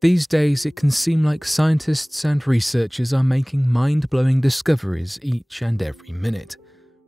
These days, it can seem like scientists and researchers are making mind blowing discoveries each and every minute.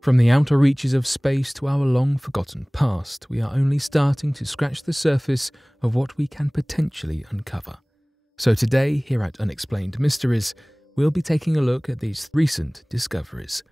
From the outer reaches of space to our long forgotten past, we are only starting to scratch the surface of what we can potentially uncover. So, today, here at Unexplained Mysteries, we'll be taking a look at these recent discoveries.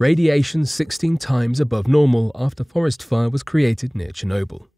Radiation 16 times above normal after forest fire was created near Chernobyl.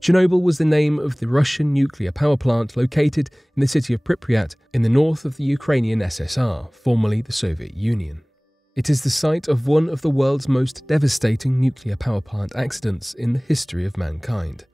Chernobyl was the name of the Russian nuclear power plant located in the city of Pripyat in the north of the Ukrainian SSR, formerly the Soviet Union. It is the site of one of the world's most devastating nuclear power plant accidents in the history of mankind.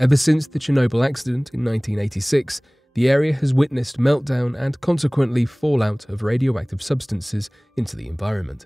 Ever since the Chernobyl accident in 1986, the area has witnessed meltdown and consequently fallout of radioactive substances into the environment.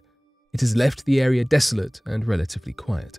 It has left the area desolate and relatively quiet.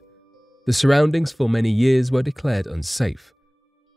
The surroundings for many years were declared unsafe.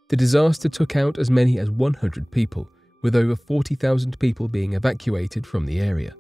The disaster took out as many as 100 people, with over 40,000 people being evacuated from the area.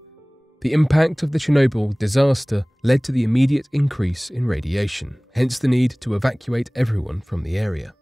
The impact of the Chernobyl disaster led to the immediate increase in radiation, hence the need to evacuate everyone from the area.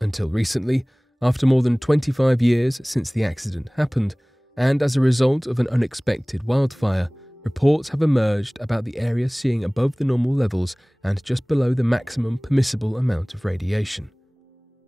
Until recently, after more than 25 years since the accident happened, and as a result of an unexpected wildfire, reports have emerged about the area seeing above the normal levels and just below the maximum permissible amount of radiation.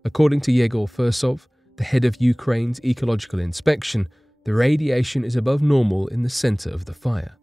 According to Yegor Firsov, the head of Ukraine's ecological inspection, the radiation is above normal in the center of the fire.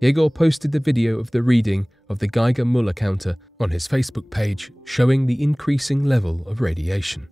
Yegor posted the video of the reading of the Geiger Muller counter on his Facebook page, showing the increasing level of radiation.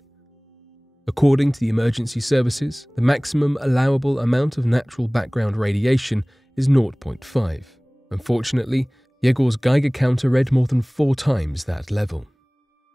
According to the emergency services, the maximum allowable amount of natural background radiation is 0.5. Unfortunately, Yegor's Geiger counter read more than four times that level.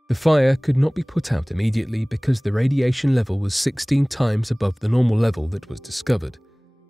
The fire could not be put out immediately because the radiation level was 16 times above the normal level that was discovered,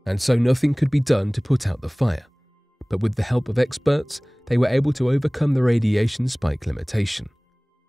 and so nothing could be done to put out the fire. But with the help of experts, they were able to overcome the radiation spike limitation.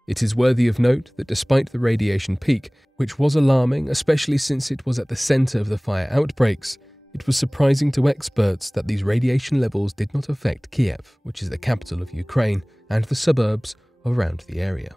It is worthy of note that despite the radiation peak, which was alarming especially since it was at the centre of the fire outbreaks, it was surprising to experts that these radiation levels did not affect Kiev, which is the capital of Ukraine, and the suburbs around the area.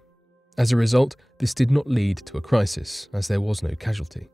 As a result, this did not lead to a crisis, as there was no casualty.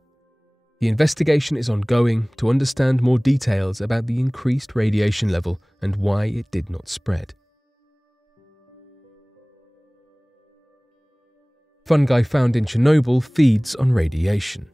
The investigation is ongoing to understand more details about the increased radiation level and why it did not spread. Fungi found in Chernobyl feeds on radiation.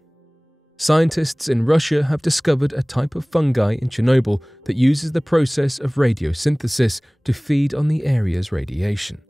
Scientists in Russia have discovered a type of fungi in Chernobyl that uses the process of radiosynthesis to feed on the area's radiation.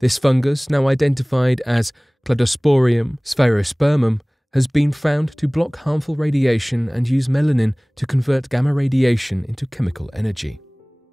This fungus, now identified as Cladosporium sphaerospermum, has been found to block harmful radiation and use melanin to convert gamma radiation into chemical energy.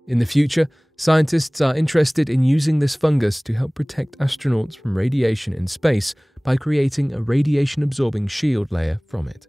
In the future, scientists are interested in using this fungus to help protect astronauts from radiation in space by creating a radiation absorbing shield layer from it.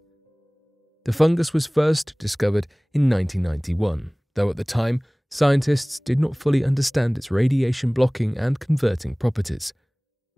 The fungus was first discovered in 1991, though at the time, scientists did not fully understand its radiation blocking and converting properties.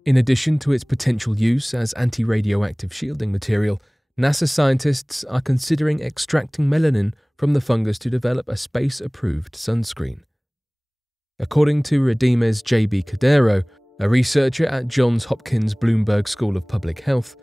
In addition to its potential use as anti radioactive shielding material, NASA scientists are considering extracting melanin from the fungus to develop a space approved sunscreen. According to Radamés J.B. Cordero, a researcher at Johns Hopkins Bloomberg School of Public Health,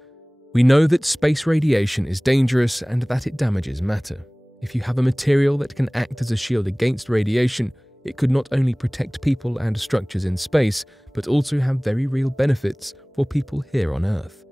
we know that space radiation is dangerous and that it damages matter. If you have a material that can act as a shield against radiation, it could not only protect people and structures in space, but also have very real benefits for people here on Earth.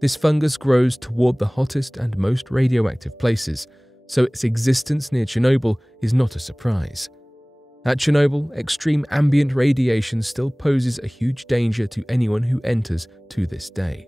This fungus grows toward the hottest and most radioactive places, so its existence near Chernobyl is not a surprise. At Chernobyl, extreme ambient radiation still poses a huge danger to anyone who enters to this day.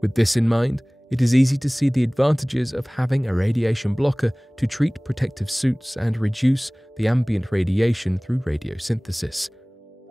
With this in mind, it is easy to see the advantages of having a radiation blocker to treat protective suits and reduce the ambient radiation through radiosynthesis.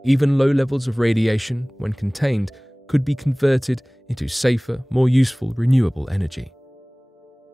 Even low levels of radiation, when contained, could be converted into safer, more useful renewable energy.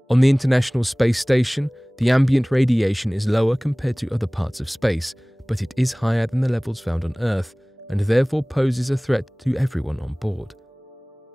On the International Space Station, the ambient radiation is lower compared to other parts of space, but it is higher than the levels found on Earth and therefore poses a threat to everyone on board.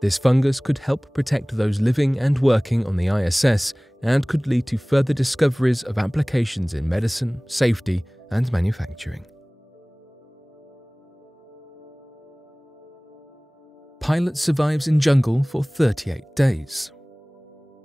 This fungus could help protect those living and working on the ISS and could lead to further discoveries of applications in medicine, safety, and manufacturing. Pilot survives in jungle for 38 days.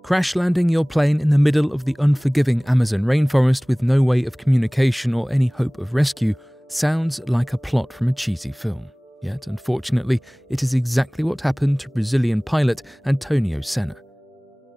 Crash landing your plane in the middle of the unforgiving Amazon rainforest with no way of communication or any hope of rescue sounds like a plot from a cheesy film. Yet, unfortunately, it is exactly what happened to Brazilian pilot Antonio Sena.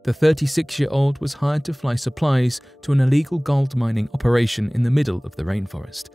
The 36 year old was hired to fly supplies to an illegal gold mining operation in the middle of the rainforest.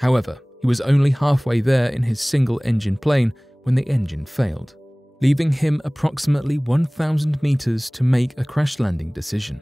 However, he was only halfway there in his single engine plane when the engine failed, leaving him approximately 1,000 meters to make a crash landing decision.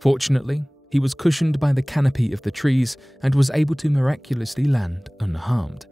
Fortunately, he was cushioned by the canopy of the trees and was able to miraculously land unharmed.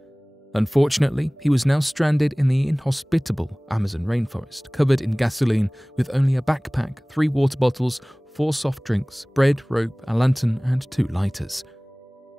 Unfortunately, he was now stranded in the inhospitable Amazon rainforest, covered in gasoline with only a backpack, three water bottles, four soft drinks, bread, rope, a lantern, and two lighters.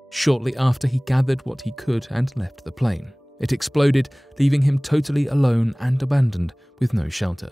Shortly after, he gathered what he could and left the plane. It exploded, leaving him totally alone and abandoned with no shelter.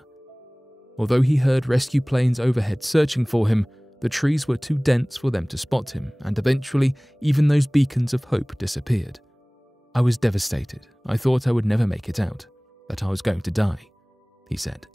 Although he heard rescue planes overhead searching for him, the trees were too dense for them to spot him, and eventually, even those beacons of hope disappeared. I was devastated. I thought I would never make it out, that I was going to die, he said.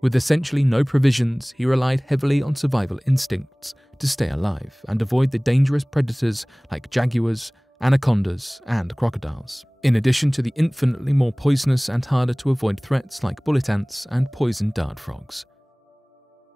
With essentially no provisions, he relied heavily on survival instincts to stay alive and avoid the dangerous predators like jaguars, anacondas, and crocodiles, in addition to the infinitely more poisonous and harder to avoid threats like bullet ants and poison dart frogs.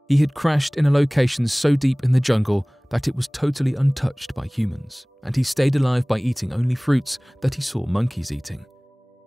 He had crashed in a location so deep in the jungle that it was totally untouched by humans, and he stayed alive by eating only fruits that he saw monkeys eating.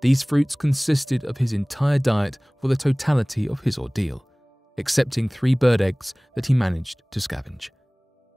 These fruits consisted of his entire diet for the totality of his ordeal, excepting three bird eggs that he managed to scavenge.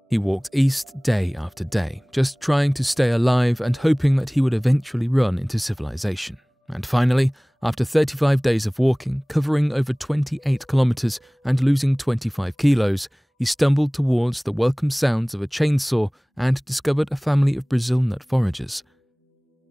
He walked east day after day, just trying to stay alive and hoping that he would eventually run into civilization. And finally, after 35 days of walking, covering over 28 kilometers and losing 25 kilos, he stumbled towards the welcome sounds of a chainsaw and discovered a family of Brazil nut foragers.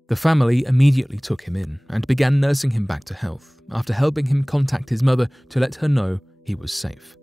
The family immediately took him in and began nursing him back to health after helping him contact his mother to let her know he was safe.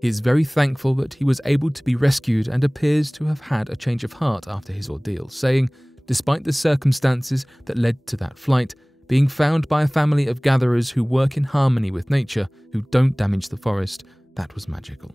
He is very thankful that he was able to be rescued and appears to have had a change of heart after his ordeal, saying, despite the circumstances that led to that flight, being found by a family of gatherers who work in harmony with nature, who don't damage the forest, that was magical.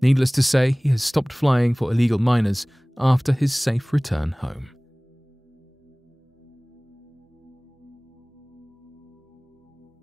Needless to say, he has stopped flying for illegal miners after his safe return home.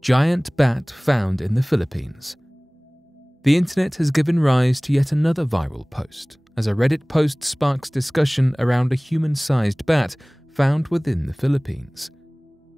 Giant bat found in the Philippines. The internet has given rise to yet another viral post, as a Reddit post sparks discussion around a human sized bat found within the Philippines.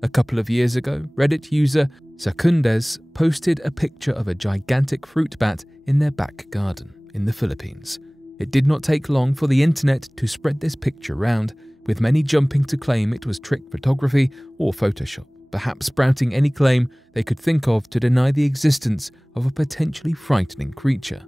A couple of years ago, Reddit user Secundes posted a picture of a gigantic fruit bat in their back garden in the Philippines. It did not take long for the internet to spread this picture around, with many jumping to claim it was trick photography or Photoshop, perhaps sprouting any claim they could think of to deny the existence of a potentially frightening creature.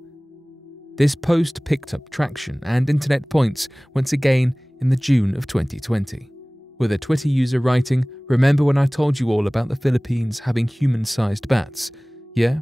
This post picked up traction and internet points once again in the June of 2020, with a Twitter user writing, Remember when I told you all about the Philippines having human sized bats? Yeah,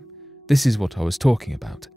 this is what I was talking about.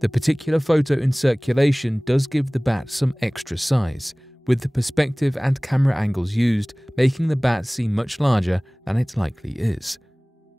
The particular photo in circulation does give the bat some extra size, with the perspective and camera angles used making the bat seem much larger than it likely is.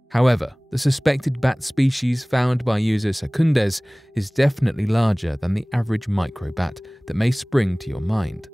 However, the suspected bat species found by user Secundes is definitely larger than the average microbat that may spring to your mind.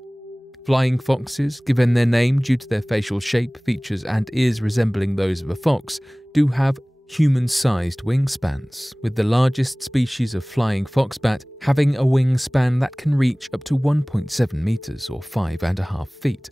Flying foxes, given their name due to their facial shape, features, and ears resembling those of a fox, do have human sized wingspans, with the largest species of flying foxbat having a wingspan that can reach up to 1.7 meters or 5.5 feet.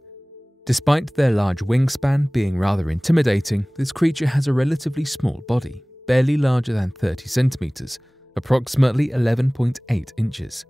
Despite their large wingspan being rather intimidating, this creature has a relatively small body, barely larger than 30 centimeters, approximately 11.8 inches.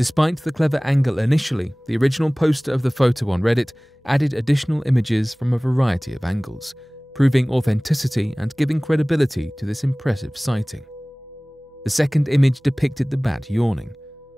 Despite the clever angle initially, the original poster of the photo on Reddit added additional images from a variety of angles, proving authenticity and giving credibility to this impressive sighting. The second image depicted the bat yawning,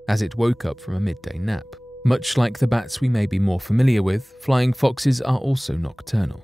as it woke up from a midday nap. Much like the bats we may be more familiar with, flying foxes are also nocturnal.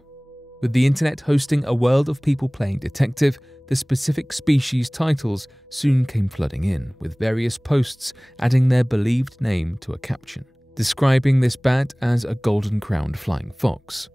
With the internet hosting a world of people playing detective, the specific species titles soon came flooding in, with various posts adding their believed name to a caption, describing this bat as a golden crowned flying fox.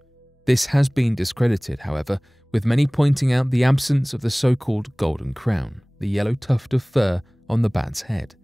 This has been discredited, however, with many pointing out the absence of the so called golden crown, the yellow tuft of fur on the bat's head.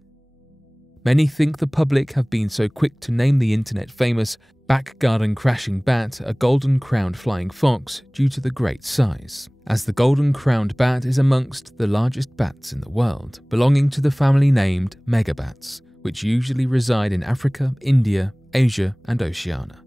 Many think the public have been so quick to name the internet famous back garden crashing bat a golden crowned flying fox due to the great size, as the golden crowned bat is amongst the largest bats in the world, belonging to the family named megabats, which usually reside in Africa, India, Asia, and Oceania.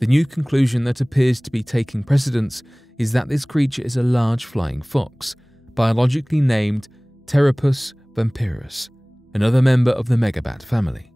The new conclusion that appears to be taking precedence is that this creature is a large flying fox, biologically named Pteropus vampirus, another member of the megabat family.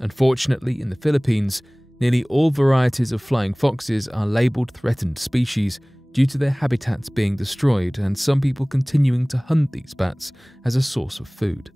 Unfortunately, in the Philippines, nearly all varieties of flying foxes are labelled threatened species due to their habitats being destroyed and some people continuing to hunt these bats as a source of food.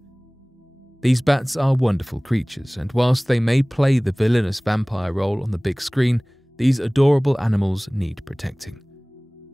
These bats are wonderful creatures, and whilst they may play the villainous vampire role on the big screen, these adorable animals need protecting.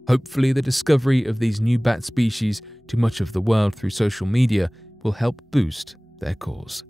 Hopefully, the discovery of these new bat species to much of the world through social media will help boost their cause.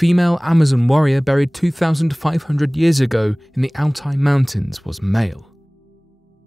Female Amazon warrior buried 2,500 years ago in the Altai Mountains was male.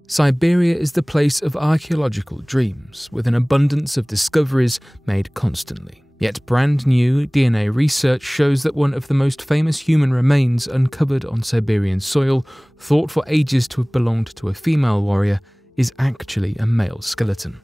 Siberia is the place of archaeological dreams, with an abundance of discoveries made constantly. Yet brand new DNA research shows that one of the most famous human remains uncovered on Siberian soil, thought for ages to have belonged to a female warrior, is actually a male skeleton.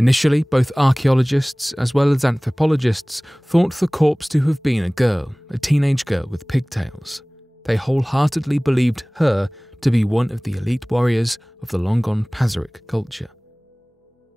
Initially, both archaeologists as well as anthropologists thought the corpse to have been a girl, a teenage girl with pigtails. They wholeheartedly believed her to be one of the elite warriors of the long gone Pazyryk culture.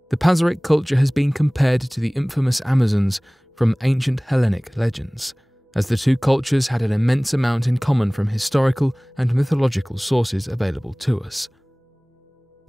The Pazyryk culture has been compared to the infamous Amazons from ancient Hellenic legends, as the two cultures had an immense amount in common from historical and mythological sources available to us.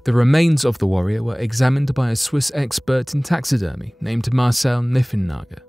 The remains of the warrior were examined by a Swiss expert in taxidermy named Marcel Nyffenegger,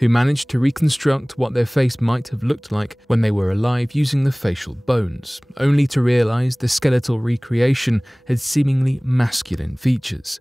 who managed to reconstruct what their face might have looked like when they were alive using the facial bones, only to realize the skeletal recreation had seemingly masculine features.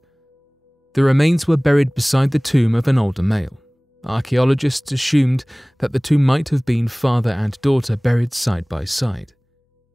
The remains were buried beside the tomb of an older male. Archaeologists assumed that the two might have been father and daughter buried side by side.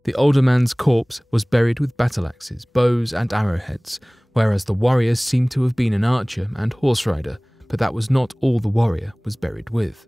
The older man's corpse was buried with battle axes, bows, and arrowheads, whereas the warrior seemed to have been an archer and horse rider, but that was not all the warrior was buried with.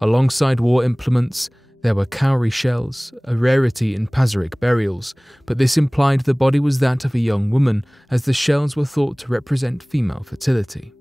Alongside war implements, there were cowrie shells, a rarity in Pazyryk burials, but this implied the body was that of a young woman, as the shells were thought to represent female fertility.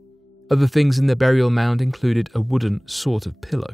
Other things in the burial mound included a wooden sort of pillow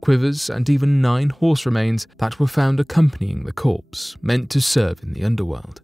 quivers, and even nine horse remains that were found accompanying the corpse, meant to serve in the underworld.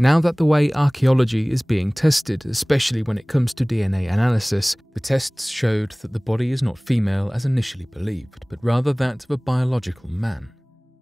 Now that the way archaeology is being tested, especially when it comes to DNA analysis, the tests showed that the body is not female as initially believed, but rather that of a biological man.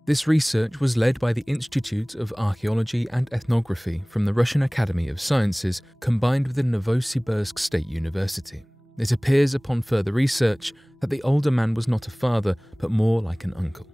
This research was led by the Institute of Archaeology and Ethnography from the Russian Academy of Sciences, combined with the Novosibirsk State University. It appears upon further research that the older man was not a father, but more like an uncle.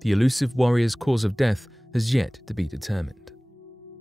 The elusive warrior's cause of death has yet to be determined.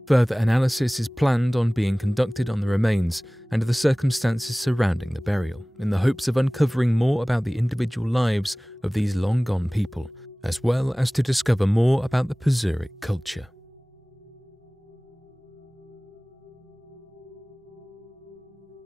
Further analysis is planned on being conducted on the remains and the circumstances surrounding the burial, in the hopes of uncovering more about the individual lives of these long gone people, as well as to discover more about the Pazyryk culture.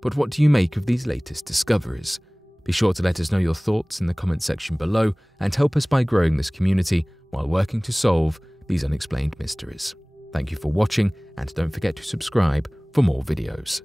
But what do you make of these latest discoveries? Be sure to let us know your thoughts in the comment section below and help us by growing this community while working to solve these unexplained mysteries. Thank you for watching and don't forget to subscribe for more videos.